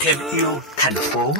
Thêm yêu thành phố.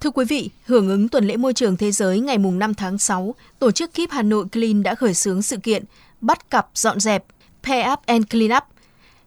Thưa quý vị, hưởng ứng tuần lễ môi trường thế giới ngày 5 tháng 6, tổ chức Keep Hà Nội Clean đã khởi xướng sự kiện bắt cặp dọn dẹp, pair up and clean up.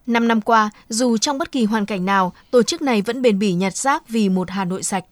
Năm năm qua, dù trong bất kỳ hoàn cảnh nào, tổ chức này vẫn bền bỉ nhặt rác vì một Hà Nội sạch.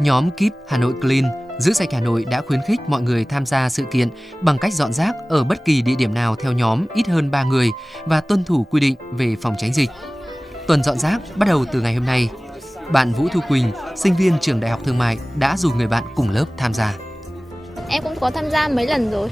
Nhóm Keep Hà Nội Clean Giữ sạch Hà Nội đã khuyến khích mọi người tham gia sự kiện bằng cách dọn rác ở bất kỳ địa điểm nào theo nhóm ít hơn 3 người và tuân thủ quy định về phòng tránh dịch. Tuần dọn rác bắt đầu từ ngày hôm nay. Bạn Vũ Thu Quỳnh, sinh viên trường Đại học Thương mại đã rủ người bạn cùng lớp tham gia. Em cũng có tham gia mấy lần rồi.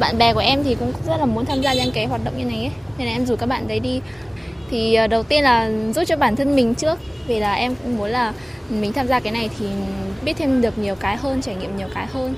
Bạn bè của em thì cũng rất là muốn tham gia những cái hoạt động như này ấy. Nên là em rủ các bạn đấy đi. Thì ờ, đầu tiên là giúp cho bản thân mình trước vì là em cũng muốn là mình tham gia cái này thì biết thêm được nhiều cái hơn trải nghiệm nhiều cái hơn.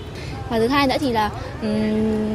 Và thứ hai nữa thì là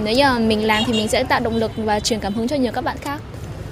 nếu như mình làm thì mình sẽ tạo động lực và truyền cảm hứng cho nhiều các bạn khác.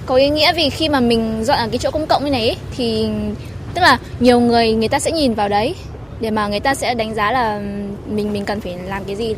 Có ý nghĩa vì khi mà mình dọn ở cái chỗ công cộng như này ấy, thì tức là nhiều người người ta sẽ nhìn vào đấy để mà người ta sẽ đánh giá là mình mình cần phải làm cái gì.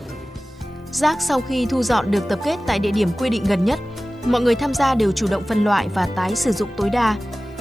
Rác sau khi thu dọn được tập kết tại địa điểm quy định gần nhất, mọi người tham gia đều chủ động phân loại và tái sử dụng tối đa.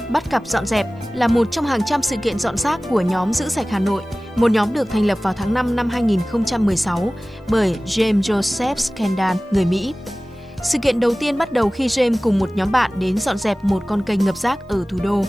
Bắt cặp dọn dẹp là một trong hàng trăm sự kiện dọn rác của nhóm Giữ sạch Hà Nội, một nhóm được thành lập vào tháng 5 năm 2016 bởi James Joseph Scandal, người Mỹ. Sự kiện đầu tiên bắt đầu khi James cùng một nhóm bạn đến dọn dẹp một con kênh ngập rác ở thủ đô.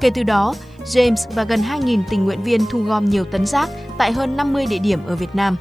Kể từ đó, James và gần 2.000 tình nguyện viên thu gom nhiều tấn rác tại hơn 50 địa điểm ở Việt Nam.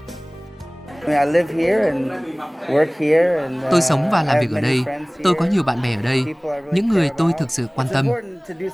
Tôi sống và làm việc ở đây. Tôi có nhiều bạn bè ở đây, những người tôi thực sự quan tâm.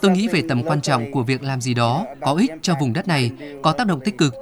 Tôi nghĩ về tầm quan trọng của việc làm gì đó có ích cho vùng đất này, có tác động tích cực.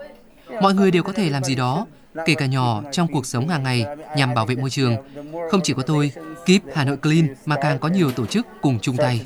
Mọi người đều có thể làm gì đó, kể cả nhỏ trong cuộc sống hàng ngày nhằm bảo vệ môi trường. Không chỉ có tôi, Keep Hà Nội Clean mà càng có nhiều tổ chức cùng chung tay.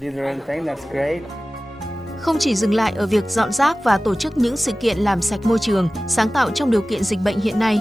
Không chỉ dừng lại ở việc dọn rác và tổ chức những sự kiện làm sạch môi trường, sáng tạo trong điều kiện dịch bệnh hiện nay,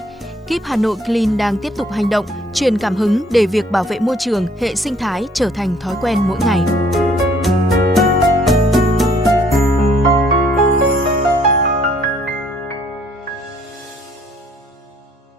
ekip Hà Nội Clean đang tiếp tục hành động, truyền cảm hứng để việc bảo vệ môi trường, hệ sinh thái trở thành thói quen mỗi ngày.